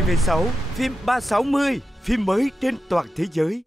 TV6, phim 360, phim mới trên toàn thế giới.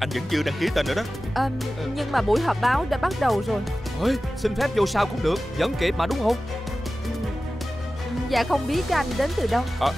Anh vẫn chưa đăng ký tên nữa đó. À, Nhưng mà buổi họp báo đã bắt đầu rồi. Ôi, xin phép vô sau cũng được Vẫn kịp mà đúng không? Dạ không biết anh đến từ đâu. À,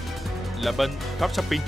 Là bên Top Shopping.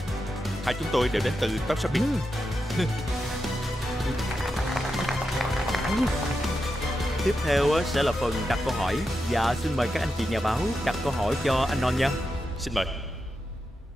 Hai chúng tôi đều đến từ Top Shopping Tiếp theo sẽ là phần đặt câu hỏi. Và xin mời các anh chị nhà báo đặt câu hỏi cho anh Non nha. Xin mời.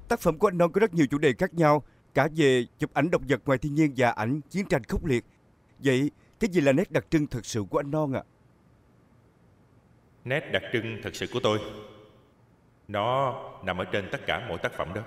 Tác phẩm của anh Non có rất nhiều chủ đề khác nhau Cả về chụp ảnh động vật ngoài thiên nhiên và ảnh chiến tranh khốc liệt. Vậy cái gì là nét đặc trưng thật sự của anh Non ạ? À? Nét đặc trưng thật sự của tôi Nó nằm ở trên tất cả mọi tác phẩm đó.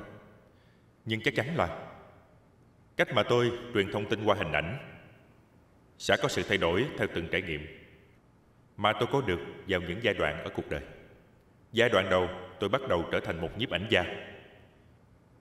Nhưng chắc chắn là Cách mà tôi truyền thông tin qua hình ảnh Sẽ có sự thay đổi theo từng trải nghiệm Mà tôi có được vào những giai đoạn ở cuộc đời Giai đoạn đầu tôi bắt đầu trở thành một nhiếp ảnh gia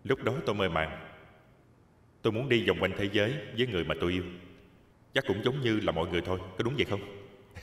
Lúc đó tôi mơ màng Tôi muốn đi vòng quanh thế giới với người mà tôi yêu Chắc cũng giống như là mọi người thôi Có đúng vậy không?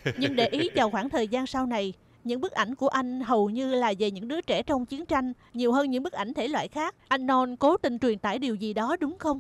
Nhưng để ý vào khoảng thời gian sau này những bức ảnh của anh hầu như là về những đứa trẻ trong chiến tranh nhiều hơn những bức ảnh thể loại khác. Anh Non cố tình truyền tải điều gì đó đúng không?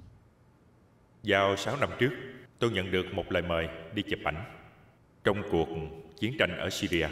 Vào 6 năm trước, tôi nhận được một lời mời đi chụp ảnh trong cuộc chiến tranh ở Syria.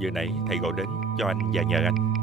Giờ này thầy gọi đến cho anh và nhờ anh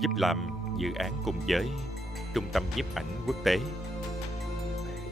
giúp làm dự án cùng với Trung tâm nhiếp ảnh quốc tế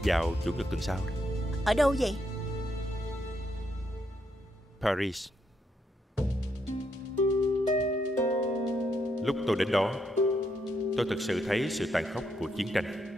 vào chủ nhật tuần sau. Ở đâu vậy? Paris. Lúc tôi đến đó, tôi thực sự thấy sự tàn khốc của chiến tranh.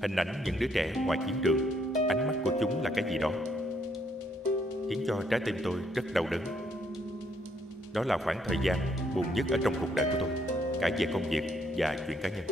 Hình ảnh những đứa trẻ ngoài chiến trường, ánh mắt của chúng là cái gì đó khiến cho trái tim tôi rất đau đớn. Đó là khoảng thời gian buồn nhất ở trong cuộc đời của tôi, cả về công việc và chuyện cá nhân.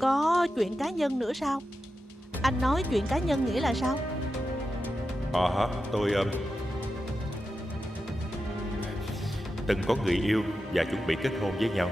Có chuyện cá nhân nữa sao? Anh nói chuyện cá nhân nghĩa là sao Ờ hả tôi um, Từng có người yêu Và chuẩn bị kết hôn với nhau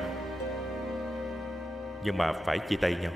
Nhưng mà phải chia tay nhau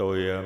Tôi um,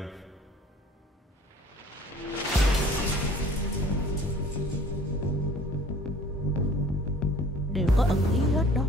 Đều có ẩn ý hết đó.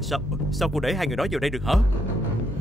Sao sao cô để hai người đó vào đây được hả?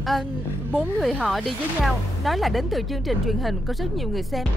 À, Bốn người họ đi với nhau. Nói là đến từ chương trình truyền hình Có rất nhiều người xem.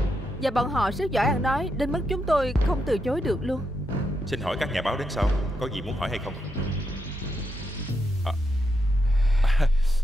Và bọn họ rất giỏi ăn nói Đến mức chúng tôi không từ chối được luôn. Xin hỏi các nhà báo đến sau Có gì muốn hỏi hay không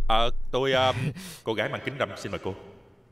à, Tôi um, Cô gái mang kính râm xin mời cô.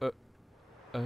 Ờ, ờ,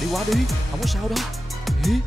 Đi qua đi Không có sao đâu. Đi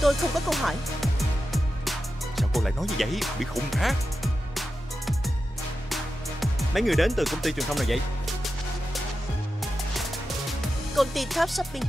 Tôi không có câu hỏi cô lại nói như vậy Bị khùng hả? Mấy người đến từ công ty truyền thông nào vậy? Công ty Top Shopping.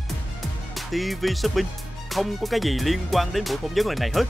TV Shopping. Không có cái gì liên quan đến buổi phỏng vấn lần này hết.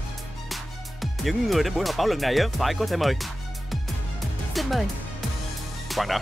Những người đến buổi họp báo lần này á phải có thể mời. Xin mời. Khoan đã.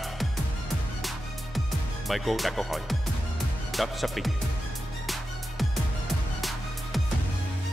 Mời cô đặt câu hỏi. Stop shopping.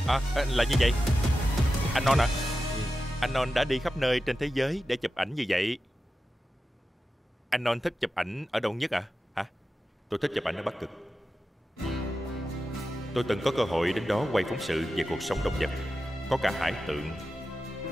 À, à, là như vậy anh Non à Anh Non đã đi khắp nơi trên thế giới để chụp ảnh như vậy. Anh Non thích chụp ảnh ở đâu nhất à Hả? Tôi thích chụp ảnh ở Bắc Cực. Tôi từng có cơ hội đến đó quay phóng sự về cuộc sống động vật, Có cả hải tượng,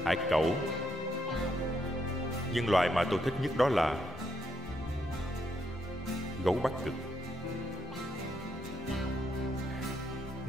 Hải cẩu. Nhưng loài mà tôi thích nhất đó là Gấu Bắc Cực.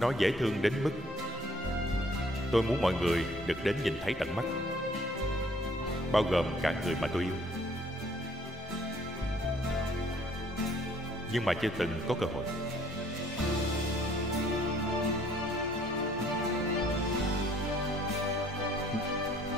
Nó dễ thương đến mức Tôi muốn mọi người được đến nhìn thấy tận mắt Bao gồm cả người mà tôi yêu. Nhưng mà chưa từng có cơ hội.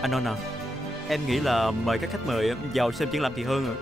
Anh Non à Em nghĩ là mời các khách mời vào xem triển lãm thì hơn rồi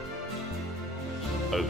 Ừ.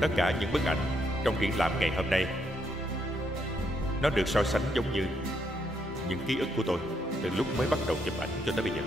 Tất cả những bức ảnh trong triển lãm ngày hôm nay nó được so sánh giống như những ký ức của tôi từ lúc mới bắt đầu chụp ảnh cho tới bây giờ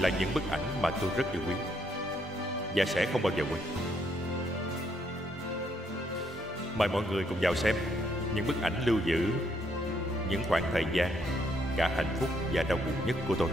là những bức ảnh mà tôi rất yêu quý và sẽ không bao giờ quên. Mời mọi người cùng vào xem những bức ảnh lưu giữ những khoảng thời gian, cả hạnh phúc và đau buồn nhất của tôi.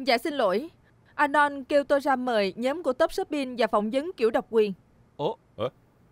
Dạ xin lỗi. Anon kêu tôi ra mời nhóm của Top Shopping và phỏng vấn kiểu độc quyền. Ủa? Ủa?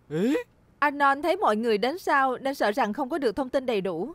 Ê? Anon thấy mọi người đến sau nên sợ rằng không có được thông tin đầy đủ.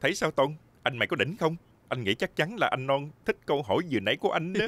Thấy sao Tôn? Anh mày có đỉnh không? Anh nghĩ chắc chắn là anh Non thích câu hỏi vừa nãy của anh đó.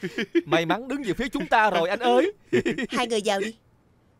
May mắn đứng về phía chúng ta rồi anh ơi. Hai người vào đi.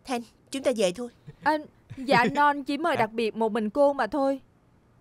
Thanh chúng ta về thôi. Anh Dạ anh Non chỉ mời đặc biệt một mình cô mà thôi.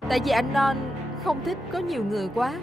Tại vì anh Non không thích có nhiều người quá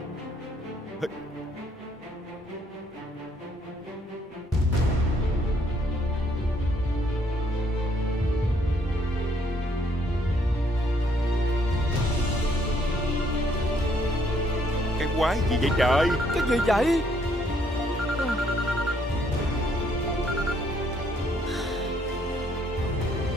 quái gì vậy trời? Cái gì vậy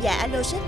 Dạ alo sếp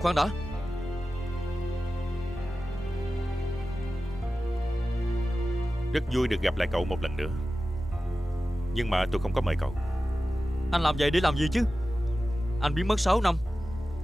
Khoan đã Rất vui được gặp lại cậu một lần nữa. Nhưng mà tôi không có mời cậu. Anh làm vậy để làm gì chứ Anh biến mất 6 năm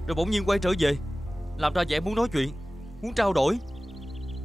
Rồi bỗng nhiên quay trở về Làm ra vẻ muốn nói chuyện Muốn trao đổi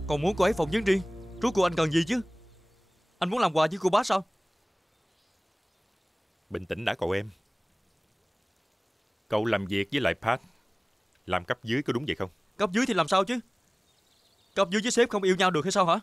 Còn muốn cô ấy phỏng vấn riêng Rốt cuộc anh cần gì chứ Anh muốn làm quà với cô bác sao Bình tĩnh đã cậu em. Cậu làm việc với lại Pat. Làm cấp dưới có đúng vậy không? Cấp dưới thì làm sao chứ Cấp dưới với sếp không yêu nhau được hay sao hả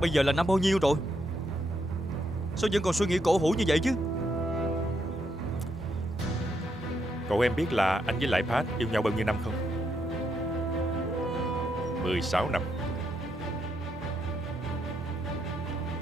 Bây giờ là năm bao nhiêu rồi Sao vẫn còn suy nghĩ cổ hủ như vậy chứ Cậu em biết là anh với lại Pat yêu nhau bao nhiêu năm không? 16 năm.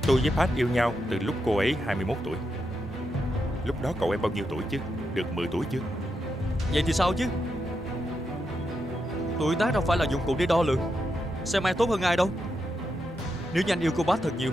Tôi với Pat yêu nhau từ lúc cô ấy 21 tuổi. Lúc đó cậu em bao nhiêu tuổi chứ? Được 10 tuổi chứ? Vậy thì sao chứ Tuổi tác đâu phải là dụng cụ để đo lường Xem ai tốt hơn ai đâu Nếu như anh yêu cô bác thật nhiều,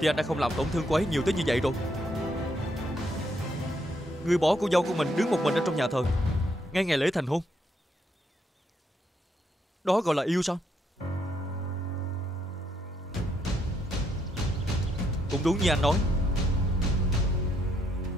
Thì anh đã không làm tổn thương cô ấy nhiều tới như vậy rồi Người bỏ cô dâu của mình đứng một mình ở trong nhà thờ, Ngay ngày lễ thành hôn đó gọi là yêu sao? Cũng đúng như anh nói.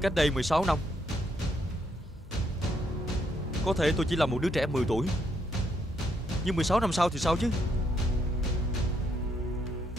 Cách đây 16 năm, Có thể tôi chỉ là một đứa trẻ 10 tuổi. Nhưng 16 năm sau thì sao chứ?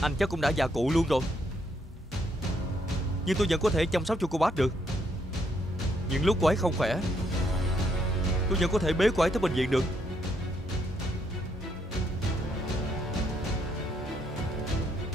Anh chắc cũng đã già cụ luôn rồi. Nhưng tôi vẫn có thể chăm sóc cho cô bác được. Những lúc cô ấy không khỏe, Tôi vẫn có thể bế cô ấy tới bệnh viện được.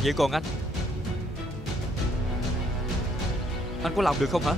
Vậy còn anh Anh có làm được không hả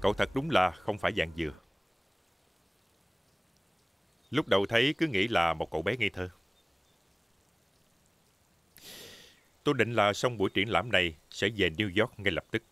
Cậu thật đúng là không phải dạng dừa. Lúc đầu thấy cứ nghĩ là một cậu bé ngây thơ. Tôi định là xong buổi triển lãm này sẽ về New York ngay lập tức.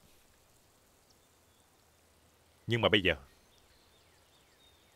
Nhưng mà bây giờ,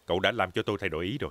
cậu đã làm cho tôi thay đổi ý rồi.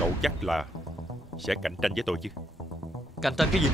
Cậu chắc là sẽ cạnh tranh với tôi chứ. Cạnh tranh cái gì?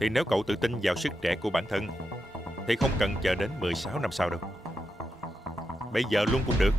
Thì nếu cậu tự tin vào sức trẻ của bản thân Thì không cần chờ đến 16 năm sau đâu. Bây giờ luôn cũng được.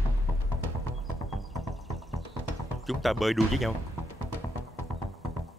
Chúng ta bơi đua với nhau.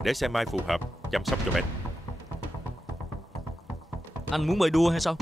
Để xem ai phù hợp chăm sóc cho Ben Anh muốn bơi đua hay sao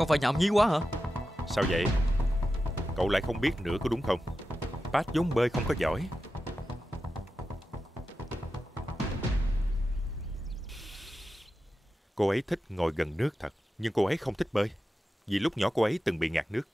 không phải nhảm nhí quá hả? Sao vậy? Cậu lại không biết nữa có đúng không? Pat vốn bơi không có giỏi. Cô ấy thích ngồi gần nước thật, Nhưng cô ấy không thích bơi, Vì lúc nhỏ cô ấy từng bị ngạt nước.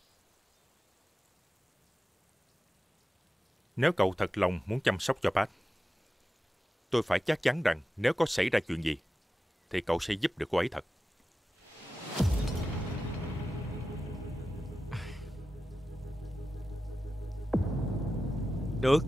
Nếu cậu thật lòng muốn chăm sóc cho Pat Tôi phải chắc chắn rằng Nếu có xảy ra chuyện gì, Thì cậu sẽ giúp được cô ấy thật. Được.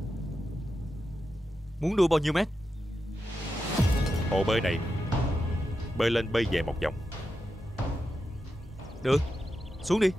Muốn đua bao nhiêu mét? Hồ bơi này Bơi lên bơi về một vòng. Được. Xuống đi.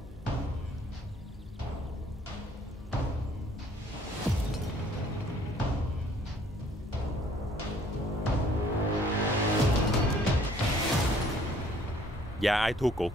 Và ai thua cuộc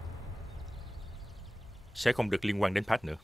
Sẽ không được liên quan đến Pat nữa.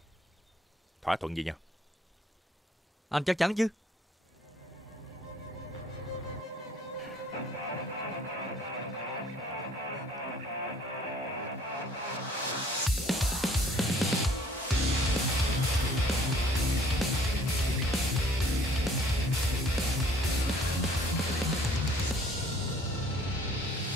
Thỏa thuận gì nhau anh chắc chắn chứ?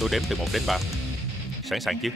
Tôi đếm từ 1 đến 3 Sẵn sàng chứ?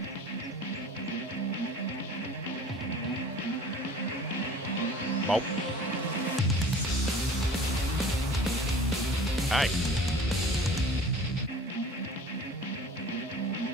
Một. Hai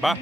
Ba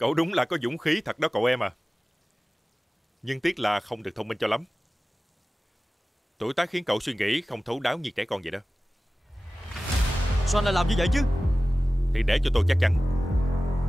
Cậu đúng là có dũng khí thật đó cậu em à. Nhưng tiếc là không được thông minh cho lắm. Tuổi tác khiến cậu suy nghĩ không thấu đáo như trẻ con vậy đó. Sao anh lại làm như vậy chứ? Thì để cho tôi chắc chắn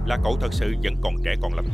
Là cậu thật sự vẫn còn trẻ con lắm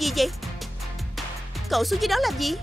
gì vậy? Cậu xuống dưới đó làm gì?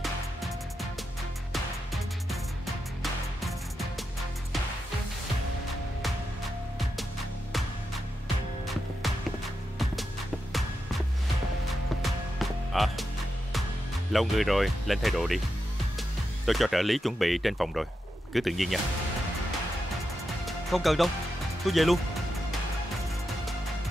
À Lâu người rồi lên thay đồ đi. Tôi cho trợ lý chuẩn bị trên phòng rồi. Cứ tự nhiên nha. Không cần đâu Tôi về luôn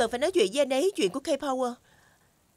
cần phải nói chuyện với anh ấy chuyện của K-Power.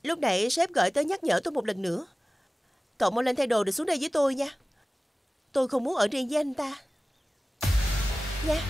Lúc nãy sếp gọi tới nhắc nhở tôi một lần nữa. Cậu mau lên thay đồ để xuống đây với tôi nha. Tôi không muốn ở riêng với anh ta. Nha.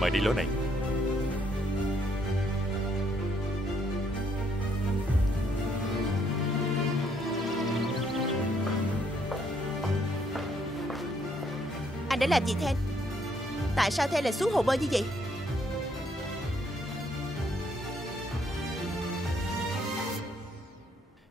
Mày đi lối này. Đã làm gì Then Tại sao Then lại xuống hồ bơi như vậy?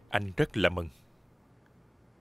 Anh rất là mừng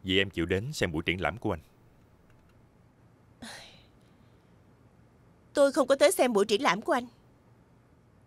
Vì em chịu đến xem buổi triển lãm của anh. Tôi không có tới xem buổi triển lãm của anh.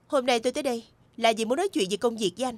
Hôm nay tôi tới đây Là vì muốn nói chuyện về công việc với anh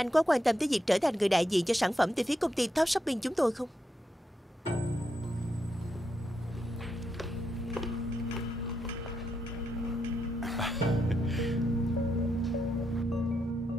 Anh có quan tâm tới việc trở thành người đại diện cho sản phẩm từ phía công ty Top Shopping chúng tôi không?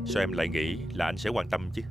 Sao em lại nghĩ là anh sẽ quan tâm chứ?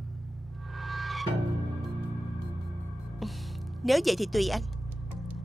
Nếu vậy thì tùy anh.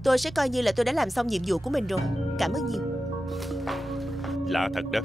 Tôi sẽ coi như là tôi đã làm xong nhiệm vụ của mình rồi. Cảm ơn nhiều. Lạ thật đó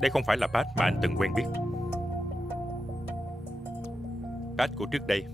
đây không phải là Pat mà anh từng quen biết. Pat của trước đây,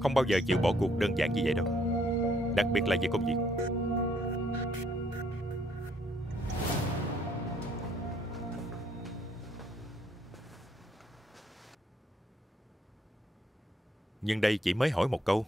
Không bao giờ chịu bỏ cuộc đơn giản như vậy đâu. Đặc biệt là về công việc. Nhưng đây chỉ mới hỏi một câu.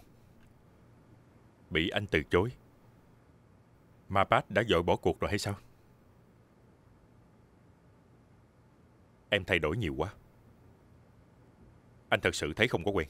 Bị anh từ chối. Mà Pat đã dội bỏ cuộc rồi hay sao? Em thay đổi nhiều quá. Anh thật sự thấy không có quen.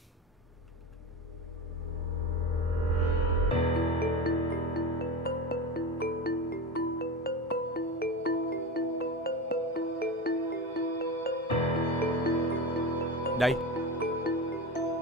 Đây.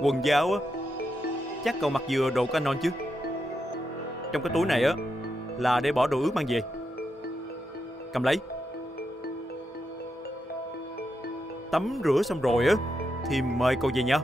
Quần giáo á. Chắc cậu mặc vừa đồ canon chứ. Trong cái túi này á, Là để bỏ đồ ướt mang về. Cầm lấy. Tắm rửa xong rồi á Thì mời cậu về nha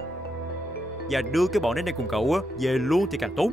Và đưa cái bọn đến đây cùng cậu á Về luôn thì càng tốt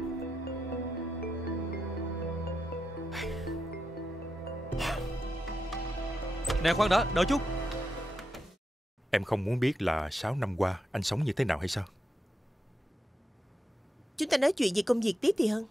Nè khoan đã, đợi chút Em không muốn biết là 6 năm qua anh sống như thế nào hay sao? Chúng ta nói chuyện về công việc tiếp thì hơn.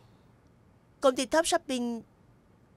Công ty Top Shopping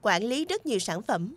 quản lý rất nhiều sản phẩm.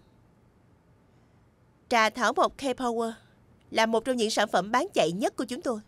Trà thảo mộc K-Power là một trong những sản phẩm bán chạy nhất của chúng tôi.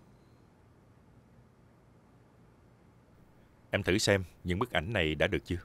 Em thử xem những bức ảnh này đã được chưa?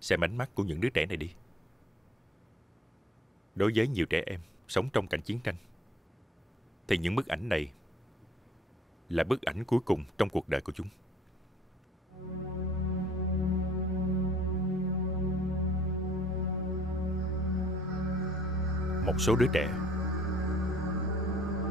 Xem ánh mắt của những đứa trẻ này đi. Đối với nhiều trẻ em sống trong cảnh chiến tranh, thì những bức ảnh này là bức ảnh cuối cùng trong cuộc đời của chúng. Một số đứa trẻ.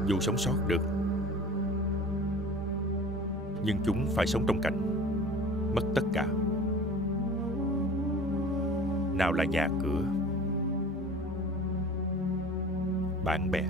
Dù sống sót được, nhưng chúng phải sống trong cảnh mất tất cả. Nào là nhà cửa, bạn bè,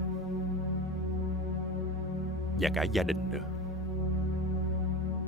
và cả gia đình nữa.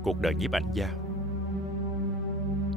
Cuộc đời nhiếp ảnh gia,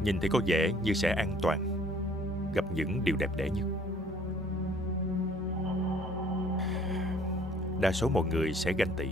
nhìn thì có vẻ như sẽ an toàn, gặp những điều đẹp đẽ nhất. Đa số mọi người sẽ ganh tị.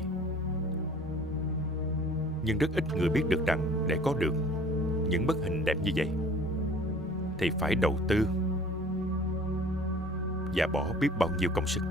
Nhưng rất ít người biết được rằng để có được những bức hình đẹp như vậy, thì phải đầu tư và bỏ biết bao nhiêu công sức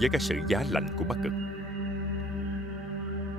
với cái sự giá lạnh của bắc cực,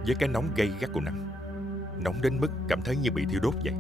với cái nóng gay gắt của nắng, nóng đến mức cảm thấy như bị thiêu đốt vậy.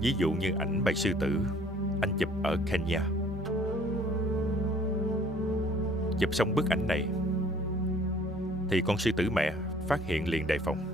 Ví dụ như ảnh bài sư tử, anh chụp ở kenya chụp xong bức ảnh này thì con sư tử mẹ phát hiện liền đề phòng.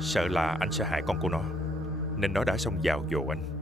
Sợ là anh sẽ hại con của nó nên nó đã xông vào dồ anh.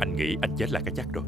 Anh nghĩ anh chết là cái chắc rồi.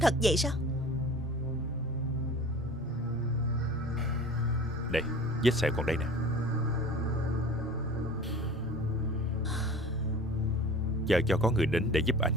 Thật vậy sao? đây vết sẹo còn đây nè chờ cho có người đến để giúp anh.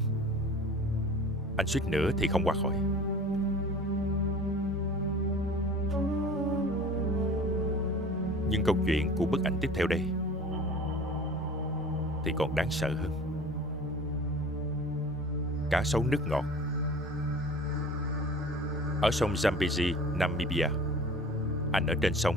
Anh suýt nữa thì không qua khỏi. Nhưng câu chuyện của bức ảnh tiếp theo đây thì còn đáng sợ hơn. Cá sấu nước ngọt ở sông Zambezi, Namibia. Anh ở trên sông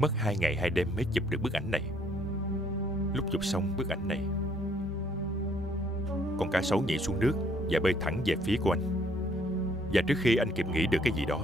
mất hai ngày hai đêm mới chụp được bức ảnh này. Lúc chụp xong bức ảnh này con cá sấu nhảy xuống nước và bơi thẳng về phía của anh. Và trước khi anh kịp nghĩ được cái gì đó,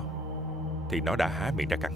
thì nó đã há miệng ra cắn.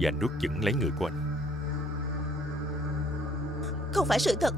Và nuốt chửng lấy người của anh. Không phải sự thật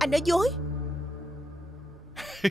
Anh nói dối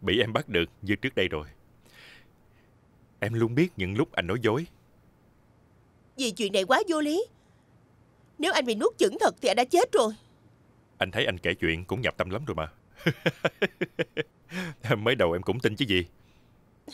Bị em bắt được như trước đây rồi. Em luôn biết những lúc anh nói dối. Vì chuyện này quá vô lý nếu anh bị nuốt chửng thật thì anh đã chết rồi Anh thấy anh kể chuyện cũng nhập tâm lắm rồi mà. Mới đầu em cũng tin chứ gì.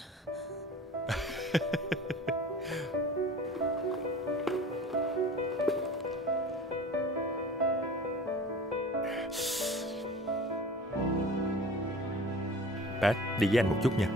Pat, đi với anh một chút nha.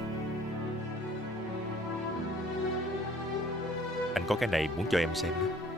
Anh có cái này muốn cho em xem đó.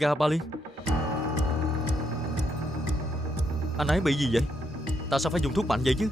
Regabalin Anh ấy bị gì vậy? Tại sao phải dùng thuốc mạnh vậy chứ?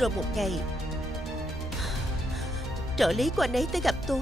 Rồi một ngày. Trợ lý của anh ấy tới gặp tôi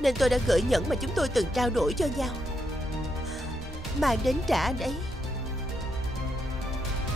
Nên tôi đã gửi nhẫn mà chúng tôi từng trao đổi cho nhau. Mang đến trả anh ấy.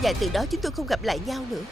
Và từ đó chúng tôi không gặp lại nhau nữa.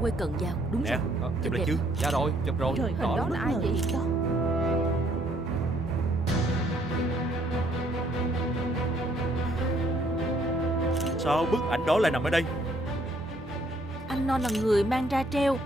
Quay cận vào Đúng Nè, rồi. chụp đẹp. lại chứ. Dạ rồi chụp rồi. Trời Hình đó bất là ai vậy? đó Sao bức ảnh đó lại nằm ở đây. Anh Non là người mang ra treo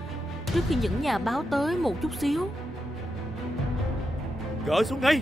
Trước khi những nhà báo tới một chút xíu. Gỡ xuống ngay.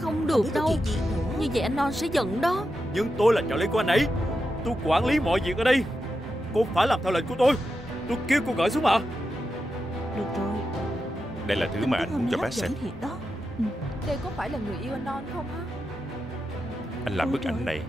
Không được đâu. Như vậy anh Non sẽ giận đó. Nhưng tôi là trợ lý của anh ấy. Tôi quản lý mọi việc ở đây. Cô phải làm theo lệnh của tôi. Tôi kêu cô gửi xuống mà. Được rồi. Đây là thứ mà anh muốn cho bác xem. đó. Đây có phải là người yêu anh Non không hả? Anh làm Ôi bức trời. ảnh này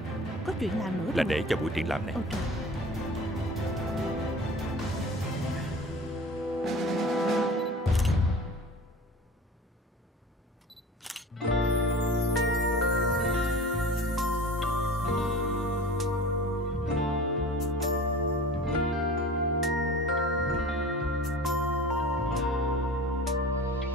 Có chuyện làm nữa là để cho buổi triển lãm này. Ôi trời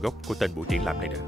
nguồn gốc của tên buổi triển lãm này nữa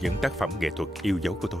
Những tác phẩm nghệ thuật yêu dấu của tôi.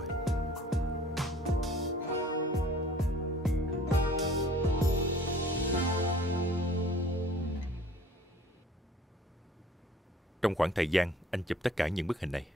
Trong khoảng thời gian, anh chụp tất cả những bức hình này.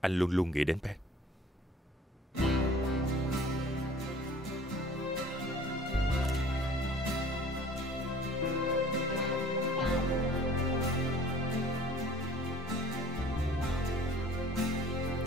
Anh luôn luôn nghĩ đến Beth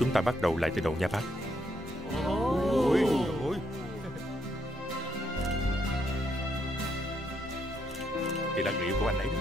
Chúng ta bắt đầu lại từ đầu nha bác. Ôi, ôi. Thì là người yêu của anh ấy đó.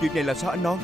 Chuyện này là sao anh Non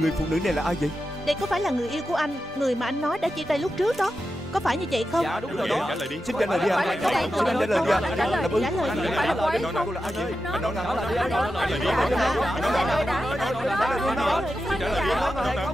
Người phụ nữ này là ai vậy? Đây có phải là người yêu của anh Người mà anh nói đã chia tay lúc trước đó Có phải như vậy không Dạ đúng rồi Trả đó lời đi Xin trả lời đi Phải là ạ trả lời đi ạ Trả lời Đáp ứng Trả lời đi. Phải là cô ấy Nói không? nói là? Anh Anh nói nói là Anh nói Anh nói đi. Anh nói đã Anh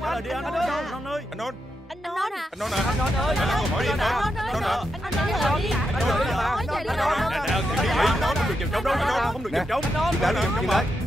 nói đi anh Non ơi Anh nói Anh Anh nói à Anh nói nè Anh nói Trả lời câu hỏi đi anh nói Anh nói nè Anh lời đi Anh lời đi Nói vậy đi Nè, nè, không được chìm trống đó Không được chìm trống Dừng lại dừng lại Là chuyện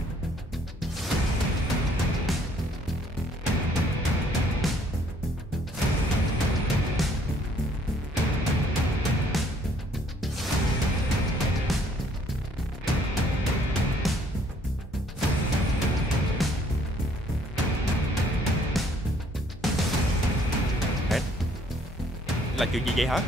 gì vậy hả?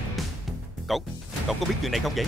Cậu Cậu có biết chuyện này không vậy?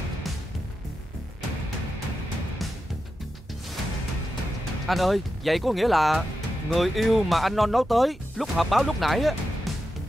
Anh ơi Vậy có nghĩa là Người yêu mà anh Non nói tới Lúc họp báo lúc nãy á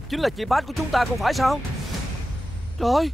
Chính là chị Bát của chúng ta không phải sao? Trời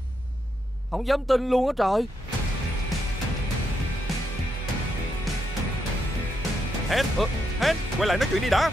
Không dám tin luôn á trời. Hen Ờ. Hen Quay lại nói chuyện đi đã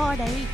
coi đây.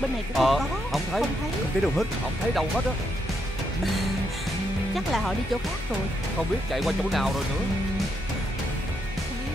Bên này cũng Ờ không có không thấy. Không thấy. Không thấy đâu hết. Không thấy đâu hết á. Chắc là họ đi chỗ khác rồi. Không biết chạy qua chỗ nào rồi nữa.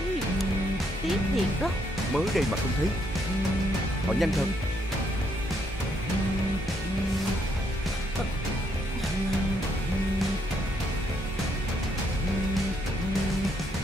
Ê, Tiếc thiệt đó. Mới đây mà không thấy. Họ nhanh thật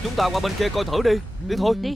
Chúng ta qua bên kia coi thử đi. Đi thôi. Đi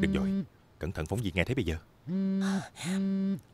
Được rồi Thận phóng viên nghe thấy bây giờ.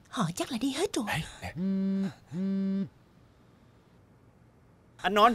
Họ chắc là đi hết rồi. Nè, Anh Non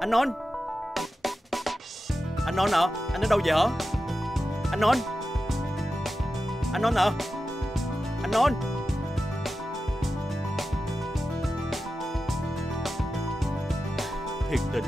Anh Non Anh Non à Anh ở đâu vậy hả? Anh Non Anh Non à Anh Non Thiệt tình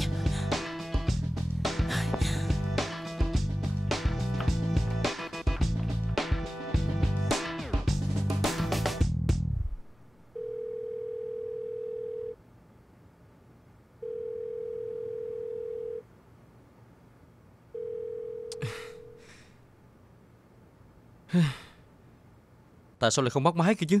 Tại sao lại không bắt máy kia chứ?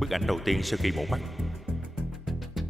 Bức ảnh đầu tiên sau khi mổ mắt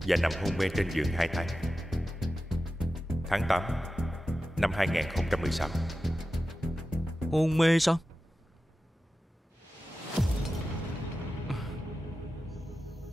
Và nằm hôn mê trên giường 2 tháng. Tháng 8 Năm 2016 Hôn mê sao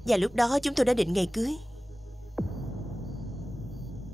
Và lúc đó chúng tôi đã định ngày cưới.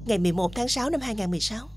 Ngày 11 tháng 6 năm 2016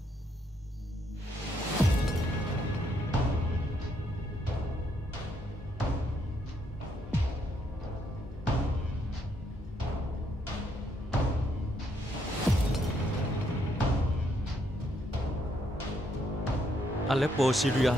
Aleppo, Syria.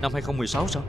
Năm 2016 sao?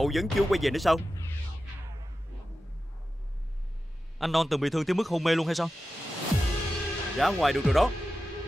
Cậu vẫn chưa quay về nữa sao? Anh Non từng bị thương tới mức hôn mê luôn hay sao? Ra ngoài được rồi đó.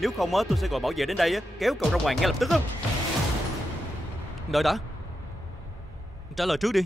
Nếu không á tôi sẽ gọi bảo vệ đến đây á Kéo cậu ra ngoài ngay lập tức á. Đợi đã. Trả lời trước đi.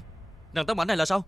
Nàng tấm ảnh này là sao?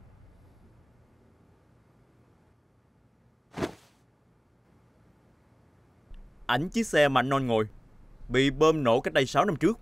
Ảnh chiếc xe mà anh Non ngồi Bị bơm nổ cách đây 6 năm trước.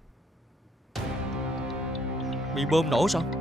Bị bơm nổ sao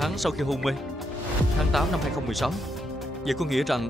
tháng sau khi hôn mê. Tháng 8 năm 2016 Vậy có nghĩa rằng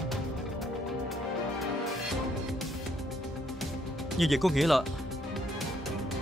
Như vậy có nghĩa là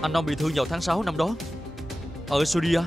Anh Non bị thương vào tháng 6 năm đó Ở Syria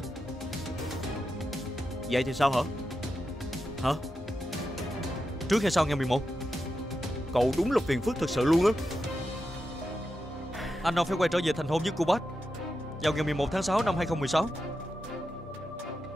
Vậy thì sao hả? Hả? Trước hay sau ngày 11 Cậu đúng là phiền phức thật sự luôn á. Anh Non phải quay trở về thành hôn với cô Bát Vào ngày 11 tháng 6 năm 2016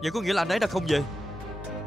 Vậy có nghĩa là anh ấy đã không về?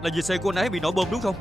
Là vì xe của anh ấy bị nổ bom đúng không?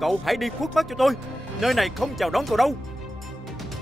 Cậu hãy đi khuất mắt cho tôi. Nơi này không chào đón cậu đâu.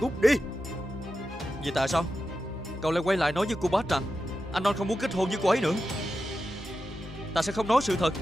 Cút đi. Vì tại sao? Cậu lại quay lại nói với cô Bát rằng Anh Non không muốn kết hôn với cô ấy nữa. Ta sẽ không nói sự thật.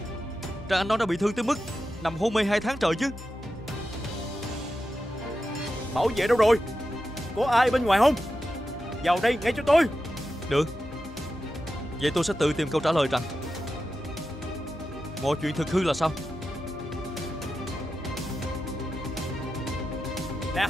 Rằng anh Non đã bị thương tới mức Nằm hôn mê hai tháng trời chứ. Bảo vệ đâu rồi? Có ai bên ngoài không? Vào đây ngay cho tôi Được. Vậy tôi sẽ tự tìm câu trả lời rằng Mọi chuyện thực hư là sao? Nè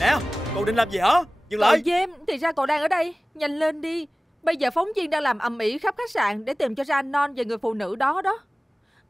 Nè Cậu định làm gì hả? Dừng Cậu lại. James, thì ra cậu đang ở đây. Nhanh lên đi. Bây giờ phóng viên đang làm ầm ĩ khắp khách sạn Để tìm cho ra non và người phụ nữ đó đó.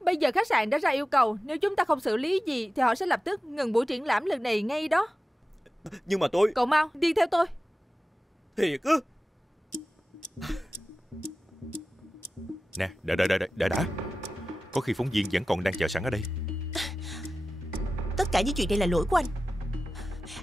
Bây giờ khách sạn đã ra yêu cầu Nếu chúng ta không xử lý gì Thì họ sẽ lập tức ngừng buổi triển lãm lần này ngay đó. Nhưng mà tôi Cậu mau đi theo tôi. Thiệt á Nè đợi đợi đợi đợi, đợi đã. Có khi phóng viên vẫn còn đang chờ sẵn ở đây. Tất cả những chuyện này là lỗi của anh.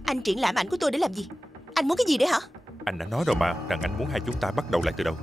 Anh triển lãm ảnh của tôi để làm gì? Anh muốn cái gì đấy hả? Anh đã nói rồi mà Rằng anh muốn hai chúng ta bắt đầu lại từ đầu.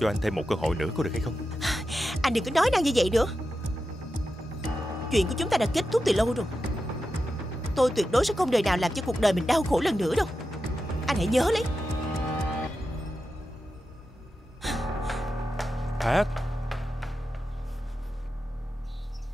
Cho anh thêm một cơ hội nữa có được hay không? Anh đừng có nói năng như vậy nữa. Chuyện của chúng ta đã kết thúc từ lâu rồi. Tôi tuyệt đối sẽ không đời nào làm cho cuộc đời mình đau khổ lần nữa đâu. Anh hãy nhớ lấy Pat?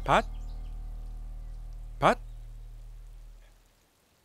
Pat? Pat?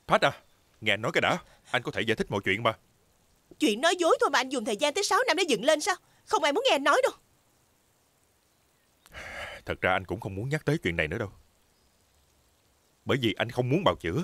Pat à Nghe anh nói cái đã. Anh có thể giải thích mọi chuyện mà. Chuyện nói dối thôi mà anh dùng thời gian tới 6 năm để dựng lên sao? Không ai muốn nghe anh nói đâu. Thật ra anh cũng không muốn nhắc tới chuyện này nữa đâu. Bởi vì anh không muốn bào chữa.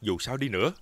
Dù sao đi nữa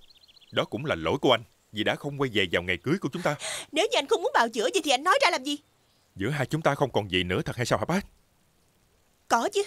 Đó cũng là lỗi của anh Vì đã không quay về vào ngày cưới của chúng ta. Nếu như anh không muốn bào chữa gì thì anh nói ra làm gì Giữa hai chúng ta không còn gì nữa thật hay sao hả bác Có chứ.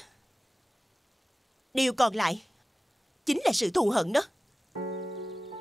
Điều còn lại Chính là sự thù hận đó.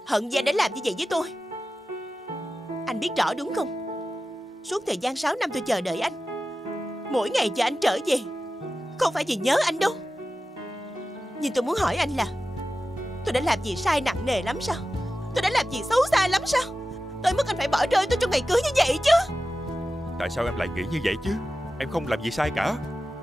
Hận gia đã làm như vậy với tôi. Anh biết rõ đúng không? Suốt thời gian 6 năm tôi chờ đợi anh, Mỗi ngày chờ anh trở về, Không phải vì nhớ anh đâu. Nhưng tôi muốn hỏi anh là, Tôi đã làm gì sai nặng nề lắm sao? Tôi đã làm gì xấu xa lắm sao? Tôi mức anh phải bỏ rơi tôi trong ngày cưới như vậy chứ? Tại sao em lại nghĩ như vậy chứ? Em không làm gì sai cả.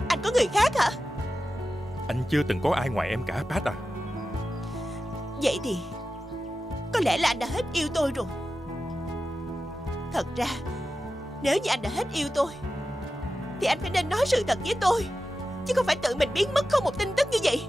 Anh có người khác hả? Anh chưa từng có ai ngoài em cả Pat à. Vậy thì Có lẽ là anh đã hết yêu tôi rồi. Thật ra Nếu như anh đã hết yêu tôi Thì anh phải nên nói sự thật với tôi. Chứ không phải tự mình biến mất không một tin tức như vậy.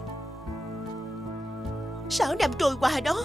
Sáu năm trôi qua đó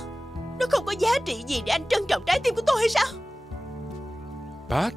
Nó không có giá trị gì để anh trân trọng trái tim của tôi hay sao? Pat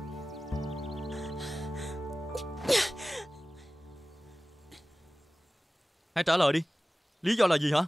Hãy trả lời đi. Lý do là gì hả?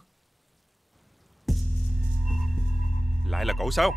Lại là cậu sao?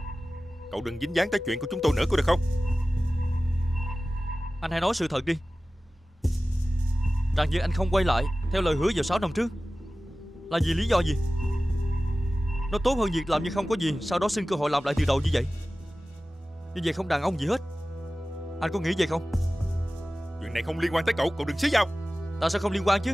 Cậu đừng dính dáng tới chuyện của chúng tôi nữa có được không? Anh hãy nói sự thật đi. Rằng việc anh không quay lại Theo lời hứa vào 6 năm trước Là vì lý do gì? Nó tốt hơn việc làm như không có gì Sau đó xin cơ hội làm lại từ đầu như vậy. Như vậy không đàn ông gì hết. Anh có nghĩ vậy không? Chuyện này không liên quan tới cậu Cậu đừng xí vào. Tại sao không liên quan chứ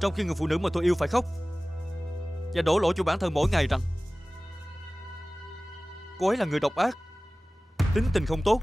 trong khi người phụ nữ mà tôi yêu phải khóc. Và đổ lỗi cho bản thân mỗi ngày rằng, Cô ấy là người độc ác, Tính tình không tốt.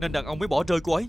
Nên đàn ông mới bỏ rơi cô ấy.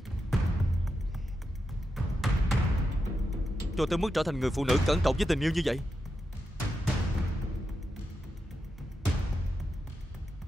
Cho tới mức trở thành người phụ nữ cẩn trọng với tình yêu như vậy.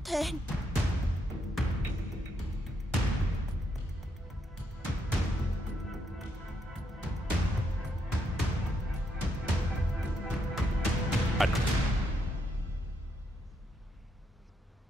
Then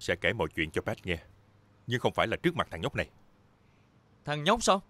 Sẽ kể mọi chuyện cho Pat nghe. Nhưng không phải là trước mặt thằng nhóc này. Thằng nhóc sao?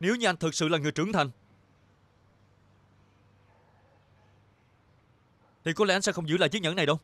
Nếu như anh thực sự là người trưởng thành, Thì có lẽ anh sẽ không giữ lại chiếc nhẫn này đâu.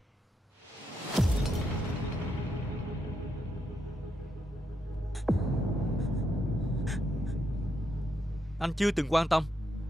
Anh chưa từng quan tâm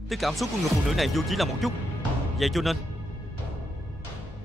Tới cảm xúc của người phụ nữ này dù chỉ là một chút. Vậy cho nên,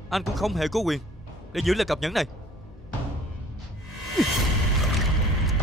Anh cũng không hề có quyền để giữ lại cặp nhẫn này.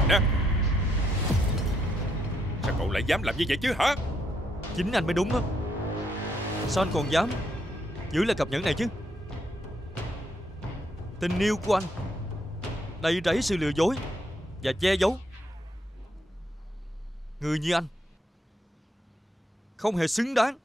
Nè. Sao cậu lại dám làm như vậy chứ hả? Chính anh mới đúng á. Sao anh còn dám Giữ lại cặp nhẫn này chứ? Tình yêu của anh Đầy rẫy sự lừa dối Và che giấu. Người như anh Không hề xứng đáng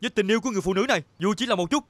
Với tình yêu của người phụ nữ này Dù chỉ là một chút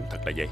Đúng thật là vậy.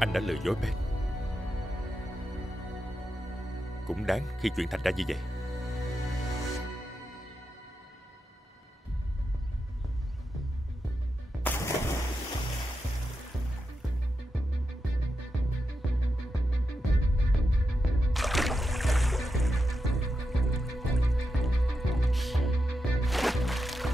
Anh đã lừa dối bên, Cũng đáng khi chuyện thành ra như vậy.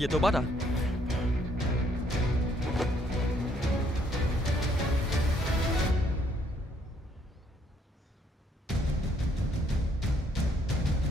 Về tôi bắt à?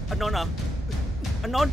Anh Non à? Anh Non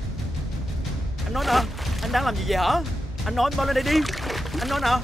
Anh nói nè Anh đang làm gì vậy hả? Anh nói mau lên đây đi. Anh nói nè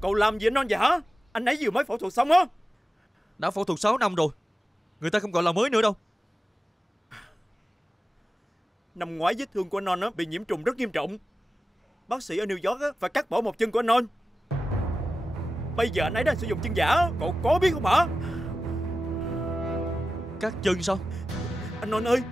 Cậu làm gì anh nói vậy hả? Anh nãy vừa mới phẫu thuật xong á. Đã phẫu thuật 6 năm rồi Người ta không gọi là mới nữa đâu. Năm ngoái vết thương của Non á, bị nhiễm trùng rất nghiêm trọng. Bác sĩ ở New York á, phải cắt bỏ một chân của anh Non. Bây giờ anh ấy đang sử dụng chân giả Cậu có biết không hả? Cắt chân sao? Anh Non ơi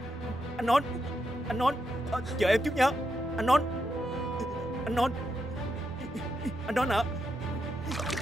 Anh Non Anh Non à, Chờ em chút nha. Anh Non Anh Non Anh Non ạ. Đủ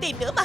tìm nữa mà.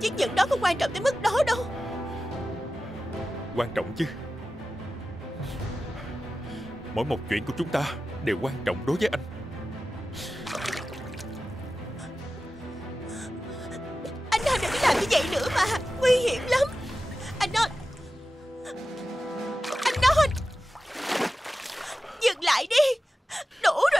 Chiếc nhẫn đó không quan trọng tới mức đó đâu. Quan trọng chứ. Mỗi một chuyện của chúng ta Đều quan trọng đối với anh. Anh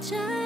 这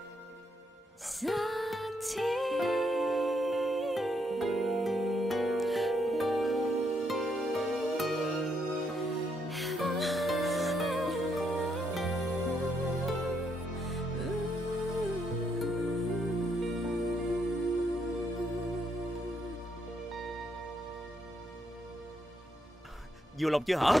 Vừa lòng chưa hả?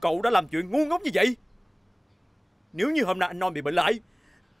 Cậu đã làm chuyện ngu ngốc như vậy. Nếu như hôm nay anh Non bị bệnh lại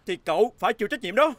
Thì cậu phải chịu trách nhiệm đó.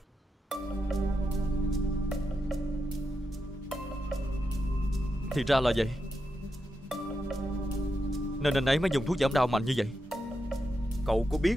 Thì ra là vậy. Nên anh ấy mới dùng thuốc giảm đau mạnh như vậy. Cậu có biết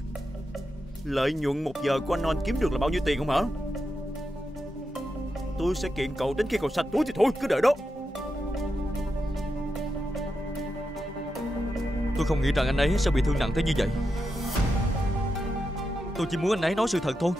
Lợi nhuận một giờ của anh Non kiếm được là bao nhiêu tiền không hả? Tôi sẽ kiện cậu đến khi cậu sạch túi thì thôi Cứ đợi đó Tôi không nghĩ rằng anh ấy sẽ bị thương nặng tới như vậy. Tôi chỉ muốn anh ấy nói sự thật thôi.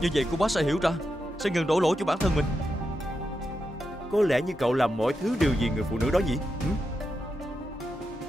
Như vậy cô bác sẽ hiểu ra Sẽ ngừng đổ lỗi cho bản thân mình. Có lẽ như cậu làm mọi thứ điều gì người phụ nữ đó nhỉ? Hử?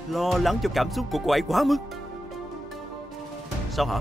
Lo lắng cho cảm xúc của cô ấy quá mức. Sao hả?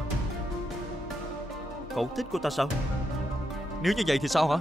Cậu thích cô ta sao? Nếu như vậy thì sao hả?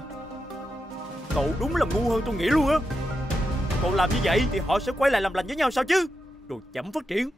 Cậu đúng là ngu hơn tôi nghĩ luôn á. Cậu làm như vậy thì họ sẽ quay lại làm lành với nhau sao chứ Đồ chậm phát triển.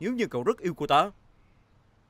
Nếu như cậu rất yêu cô ta,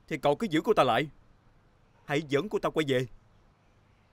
Thì cậu cứ giữ cô ta lại. Hãy dẫn cô ta quay về.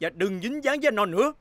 Và đừng dính dáng với anh non nữa.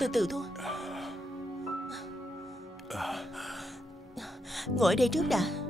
Từ từ thôi. Ngồi ở đây trước đã.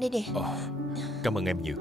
Khăn đây nè Cảm ơn em nhiều.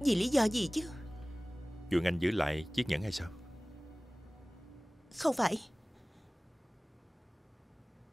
Vì lý do gì chứ? Chuyện anh giữ lại chiếc nhẫn hay sao? Không phải.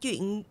Chuyện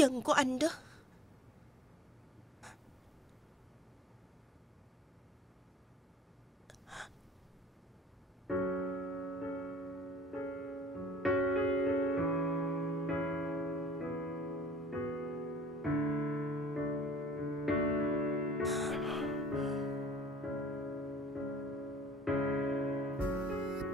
Chân của anh đó.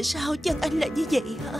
Tại sao chân anh lại như vậy hả?